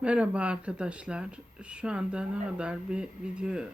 Merhaba arkadaşlar. Şu anda ne kadar bir video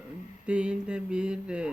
değil de bir e,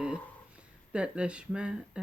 dertleşme e,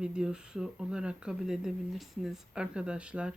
videosu olarak kabul edebilirsiniz arkadaşlar.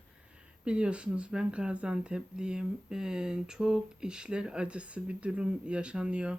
Biliyorsunuz ben Gaziantep'liyim. E, çok işler acısı bir durum yaşanıyor.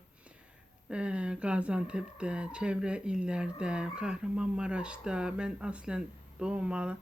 E, Gaziantep'te, çevre illerde, Kahramanmaraş'ta. Ben aslen doğma,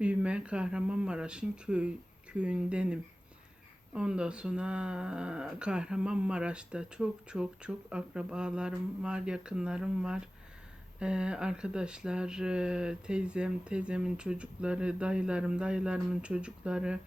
büyüme Kahramanmaraş'ın köy, köyündenim. Ondan sonra Kahramanmaraş'ta çok çok çok akrabalarım var, yakınlarım var. Ee, arkadaşlar, e, teyzem, teyzemin çocukları, dayılarım, dayılarımın çocukları,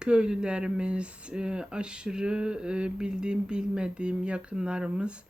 köylülerimiz, e, aşırı e, bildiğim bilmediğim yakınlarımız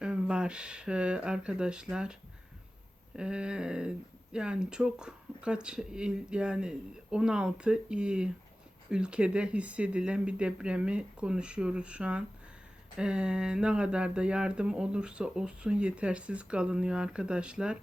e, var arkadaşlar. E, yani çok kaç il yani 16 il ülkede hissedilen bir depremi konuşuyoruz şu an. Ee, ne kadar da yardım olursa olsun yetersiz kalınıyor arkadaşlar.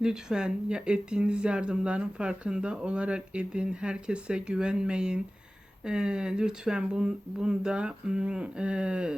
Lütfen ya ettiğiniz yardımların farkında olarak edin. Herkese güvenmeyin. Ee, lütfen bun, bunda e,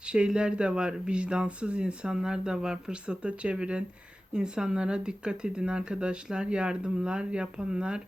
şeyler de var. Vicdansız insanlar da var. Fırsata çeviren insanlara dikkat edin arkadaşlar. Yardımlar yapanlar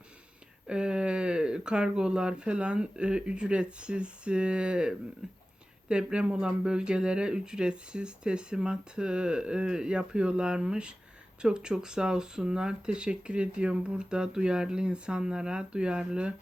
e, kargolar falan e, ücretsiz e, deprem olan bölgelere ücretsiz teslimat e, yapıyorlarmış. Çok çok sağ olsunlar. Teşekkür ediyorum burada duyarlı insanlara, duyarlı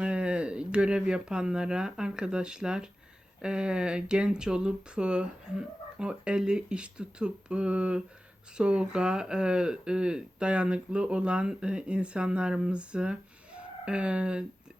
e, görev yapanlara, arkadaşlar e, genç olup e, o eli iş tutup e, soğuğa e, e, dayanıklı olan e, insanlarımızı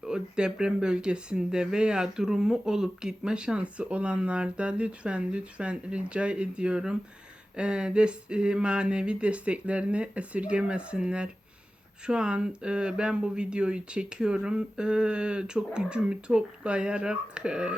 o deprem bölgesinde veya durumu olup gitme şansı olanlarda lütfen lütfen rica ediyorum e, des, e, manevi desteklerini esirgemesinler. Şu an e, ben bu videoyu çekiyorum. E, çok gücümü toplayarak e,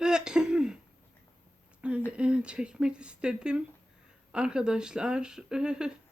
e, çekmek istedim. Arkadaşlar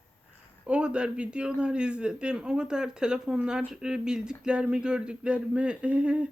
o kadar videolar izledim. O kadar telefonlar e, bildiklerimi, gördüklerimi e,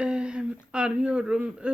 e, arıyorum. E,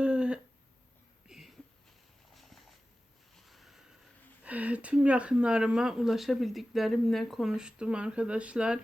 e, tüm yakınlarıma ulaşabildiklerimle konuştum arkadaşlar.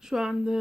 Şu anda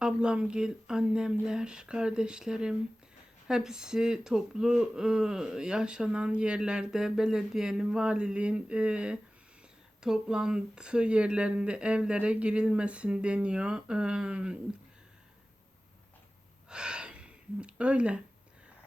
ablamgil, annemler, kardeşlerim hepsi toplu e, yaşanan yerlerde belediyenin, valiliğin e, toplantı yerlerinde evlere girilmesin deniyor. Ee, öyle.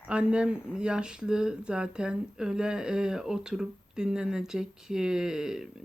Annem yaşlı zaten öyle e, oturup dinlenecek, e,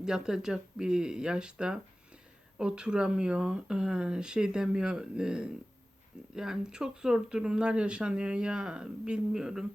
yatacak bir yaşta oturamıyor, e, şey demiyor. E, yani çok zor durumlar yaşanıyor ya bilmiyorum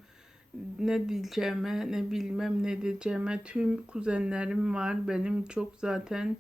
ne diyeceğime, ne bilmem ne diyeceğime tüm kuzenlerim var. Benim çok zaten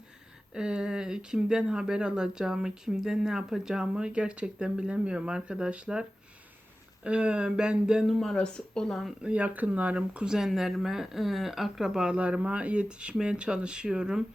e, kimden haber alacağımı, kimden ne yapacağımı gerçekten bilemiyorum arkadaşlar. E, bende numarası olan yakınlarım, kuzenlerime, e, akrabalarıma yetişmeye çalışıyorum.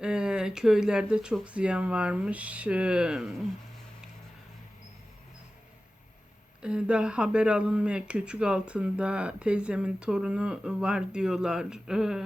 E, köylerde çok ziyan varmış. E, Ee, daha haber alınmaya küçük altında teyzemin torunu var diyorlar. Ee,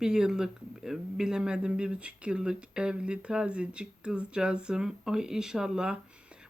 bir yıllık bilemedim bir buçuk yıllık evli tazecik kızcağızım. Ay inşallah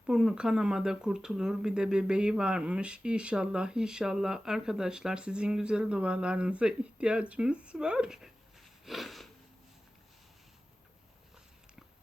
burnu kanamada kurtulur. Bir de bebeği varmış. İnşallah inşallah arkadaşlar sizin güzel dualarınıza ihtiyacımız var.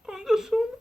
Ondan sonra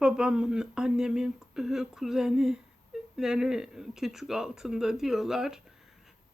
babamın, annemin e, kuzenleri küçük altında diyorlar.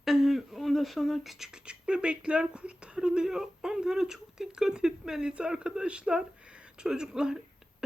E, ondan sonra küçük küçük bebekler kurtarılıyor. Onlara çok dikkat etmeliyiz arkadaşlar. Çocuklar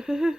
e,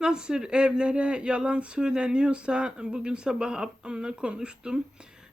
nasıl evlere yalan söyleniyorsa bugün sabah ablamla konuştum.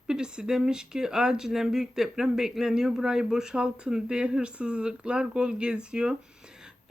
Birisi demiş ki acilen büyük deprem bekleniyor burayı boşaltın diye hırsızlıklar gol geziyor.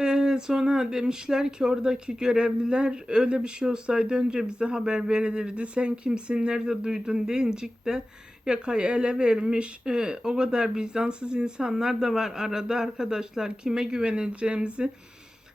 Ee, sonra demişler ki oradaki görevliler öyle bir şey olsaydı önce bize haber verilirdi. Sen kimsin nerede duydun deyincik de yakayı ele vermiş. Ee, o kadar bizansız insanlar da var arada arkadaşlar. Kime güveneceğimizi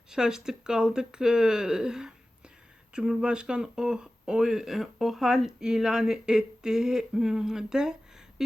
şaştık kaldık. Ee, Cumhurbaşkanı o o o hal ilan etti Hmm, de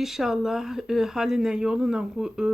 inşallah e, haline yoluna e,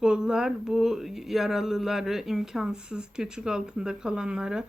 gollar bu yaralıları imkansız küçük altında kalanlara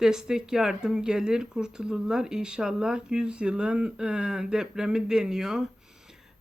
destek yardım gelir kurtulurlar inşallah 100 yılın e, depremi deniyor.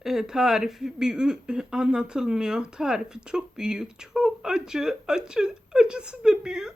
E, tarifi bir anlatılmıyor. Tarifi çok büyük, çok acı, acı, acısı da büyük.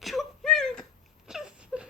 Çok büyük acısı.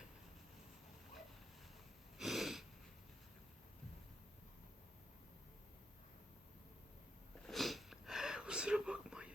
Kusura bakmayın.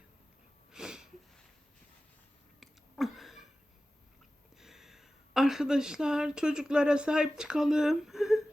Arkadaşlar çocuklara sahip çıkalım.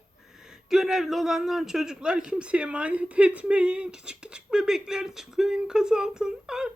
Görevli olanlar çocuklar kimseye emanet etmeyin. Küçük küçük bebekler çıkıyor enkaz altından.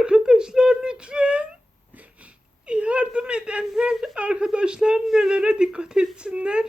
Arkadaşlar lütfen yardım edenler arkadaşlar nelere dikkat etsinler.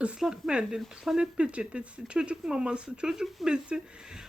Islak mendil, tuvalet peçetesi, çocuk maması, çocuk bezi,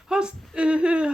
hast, e,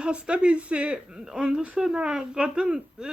hasta bezi, ondan sonra kadın e,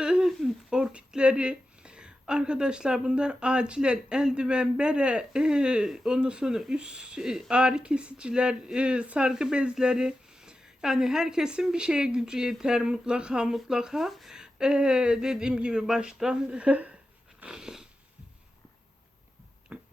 orkidleri, Arkadaşlar bunlar acilen eldiven, bere, e, ondan sonra üst e, ağrı kesiciler, e, sargı bezleri. Yani herkesin bir şeye gücü yeter mutlaka mutlaka. E, dediğim gibi baştan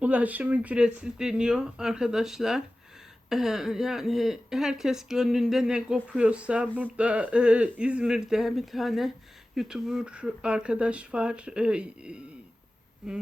ulaşım ücretsiz deniyor arkadaşlar. E, yani herkes gönlünde ne kopuyorsa burada e, İzmir'de bir tane YouTuber arkadaş var. Ee,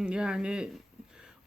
yani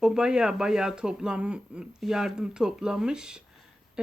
o baya baya toplam yardım toplamış. Ee,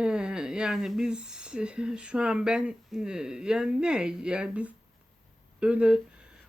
yani biz şu an ben e, yani ne yani biz öyle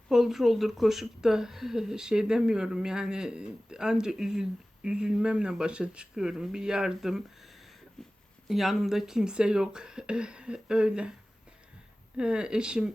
holdur holdur koşup da şey demiyorum yani anca üzül, üzülmemle başa çıkıyorum. Bir yardım yanımda kimse yok. Öyle. Ee, eşim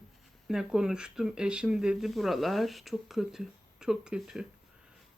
ne konuştum. Eşim dedi buralar çok kötü. Çok kötü.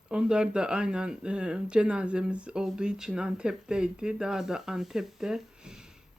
Onlar da aynen e, cenazemiz olduğu için Antep'teydi. Daha da Antep'te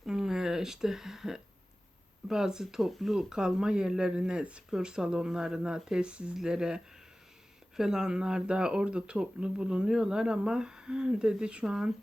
e, işte bazı toplu kalma yerlerine, spor salonlarına, tesislere falanlarda orada toplu bulunuyorlar ama dedi şu an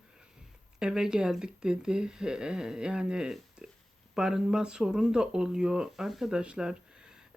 eve geldik dedi. E, yani barınma sorun da oluyor arkadaşlar.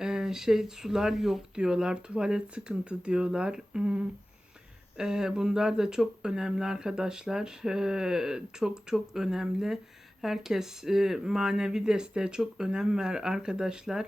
Ee, şey sular yok diyorlar, tuvalet sıkıntı diyorlar. Hmm. Ee, bunlar da çok önemli arkadaşlar. Ee, çok çok önemli. Herkes e, manevi desteğe çok önem ver arkadaşlar.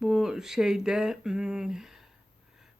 Bu şeyde hmm,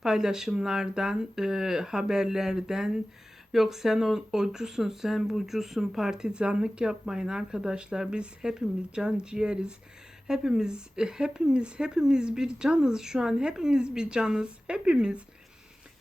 paylaşımlardan, e, haberlerden yok sen o, ocusun, sen bucusun, partizanlık yapmayın arkadaşlar. Biz hepimiz can ciğeriz. Hepimiz, hepimiz, hepimiz bir canız şu an. Hepimiz bir canız. Hepimiz.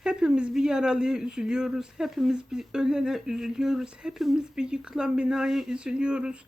Hepimiz bir yaralıya üzülüyoruz. Hepimiz bir ölene üzülüyoruz. Hepimiz bir yıkılan binaya üzülüyoruz.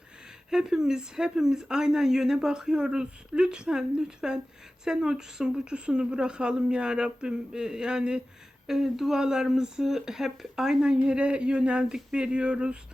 Hepimiz, hepimiz aynen yöne bakıyoruz. Lütfen, lütfen. Sen ocusun, bucusunu bırakalım ya Rabbim. Ee, Yani e, dualarımızı hep aynen yere yöneldik veriyoruz.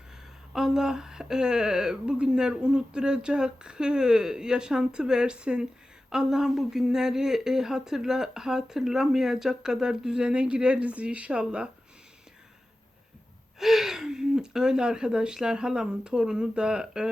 Allah e, bugünler unutturacak e, yaşantı versin. Allah bu günleri e, hatırla hatırlamayacak kadar düzene gireriz inşallah. Öyle arkadaşlar halamın torunu da e,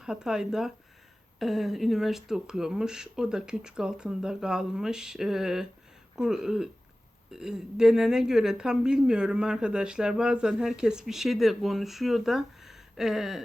Hatay'da e, üniversite okuyormuş. O da küçük altında kalmış. E, e, denene göre tam bilmiyorum arkadaşlar. Bazen herkes bir şey de konuşuyor da e,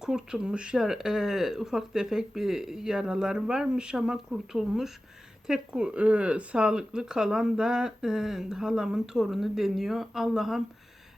kurtulmuş. Yar, e, ufak tefek bir yaraları varmış ama kurtulmuş. Tek e, sağlıklı kalan da e, halamın torunu deniyor. Allah'ım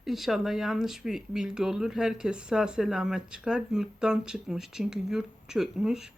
inşallah yanlış bir bilgi olur. Herkes sağ selamet çıkar. Yurttan çıkmış çünkü yurt çökmüş.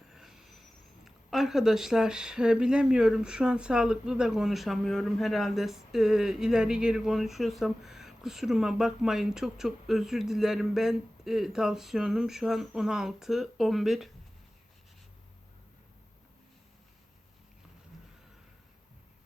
Arkadaşlar e, bilemiyorum şu an sağlıklı da konuşamıyorum herhalde e, ileri geri konuşuyorsam kusuruma bakmayın çok çok özür dilerim ben e, tansiyonum şu an 16 11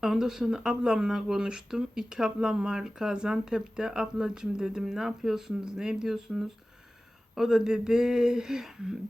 Ondan sonra ablamla konuştum. İki ablam var Gaziantep'te. Ablacım dedim ne yapıyorsunuz, ne ediyorsunuz? O da dedi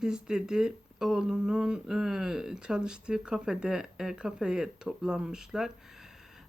biz dedi oğlunun e, çalıştığı kafede e, kafeye toplanmışlar.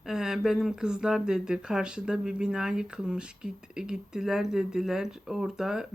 E, benim kızlar dedi karşıda bir bina yıkılmış git, gittiler dediler. Orada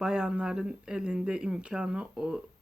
bayanların elinde imkanı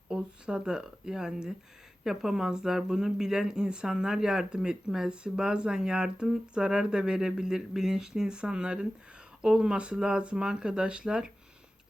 olsa da yani yapamazlar. Bunu bilen insanlar yardım etmez. Bazen yardım zarar da verebilir. Bilinçli insanların olması lazım arkadaşlar.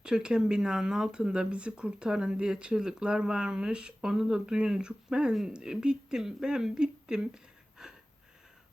Çöken binanın altında bizi kurtarın diye çığlıklar varmış. Onu da duyuncuk ben bittim, ben bittim.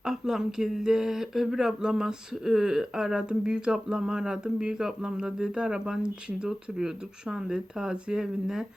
Ablam geldi. Öbür ablama e, aradım. Büyük ablamı aradım. Büyük ablam da dedi arabanın içinde oturuyorduk. Şu an taziye evine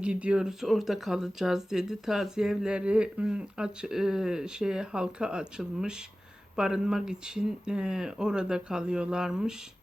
gidiyoruz. Orada kalacağız dedi. Taziye evleri aç e, şeye halka açılmış. Barınmak için e, orada kalıyorlarmış.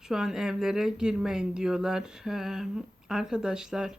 Şu an evlere girmeyin diyorlar. Ee, arkadaşlar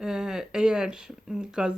e, eğer gaz,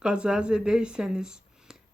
gazazedeyseniz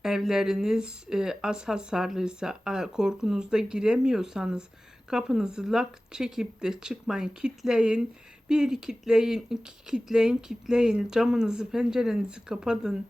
evleriniz e, az hasarlıysa korkunuzda giremiyorsanız kapınızı lak çekip de çıkmayın kitleyin. Bir kitleyin iki kitleyin kitleyin. Camınızı pencerenizi kapatın.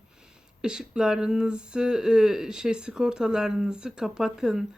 Işıklarınızı e, şey sigortalarınızı kapatın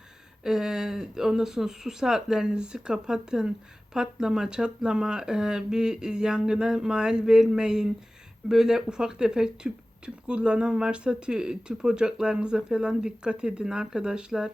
ee, ondan sonra su saatlerinizi kapatın. Patlama, çatlama, e, bir yangına mal vermeyin. Böyle ufak tefek tüp tüp kullanan varsa tü- tüp ocaklarınıza falan dikkat edin arkadaşlar.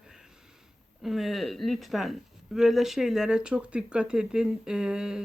Ee, lütfen böyle şeylere çok dikkat edin. Ee,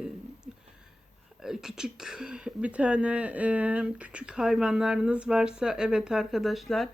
küçük bir tane e, küçük hayvanlarınız varsa evet arkadaşlar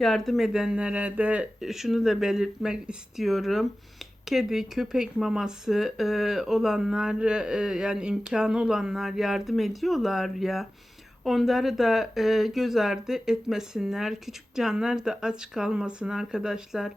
yardım edenlere de şunu da belirtmek istiyorum. Kedi, köpek maması e, olanlar e, yani imkanı olanlar yardım ediyorlar ya. Onları da e, göz ardı etmesinler. Küçük canlar da aç kalmasın arkadaşlar.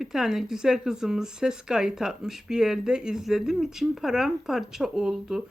Bir tane güzel kızımız ses kayıt atmış bir yerde izledim. İçim paramparça oldu.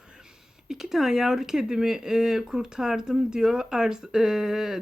İki tane yavru kedimi e, kurtardım diyor. Arz, e,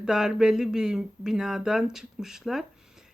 darbeli bir binadan çıkmışlar.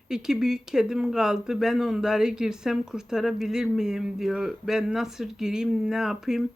İki büyük kedim kaldı. Ben onları girsem kurtarabilir miyim diyor. Ben nasıl gireyim, ne yapayım?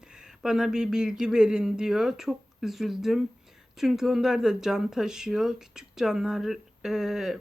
Bana bir bilgi verin diyor. Çok üzüldüm. Çünkü onlar da can taşıyor. Küçük canlar e,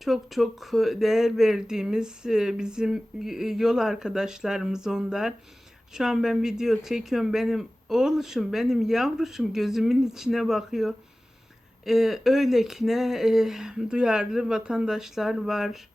çok çok değer verdiğimiz e, bizim yol arkadaşlarımız onlar. Şu an ben video çekiyorum. Benim oğluşum, benim yavruşum gözümün içine bakıyor. Ee, öylekine e, duyarlı vatandaşlar var.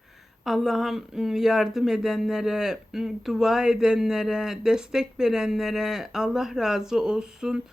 Allah'ım m, yardım edenlere, m, dua edenlere, destek verenlere Allah razı olsun.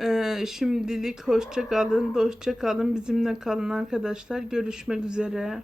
Ee, şimdilik hoşça kalın, hoşça kalın, bizimle kalın arkadaşlar. Görüşmek üzere.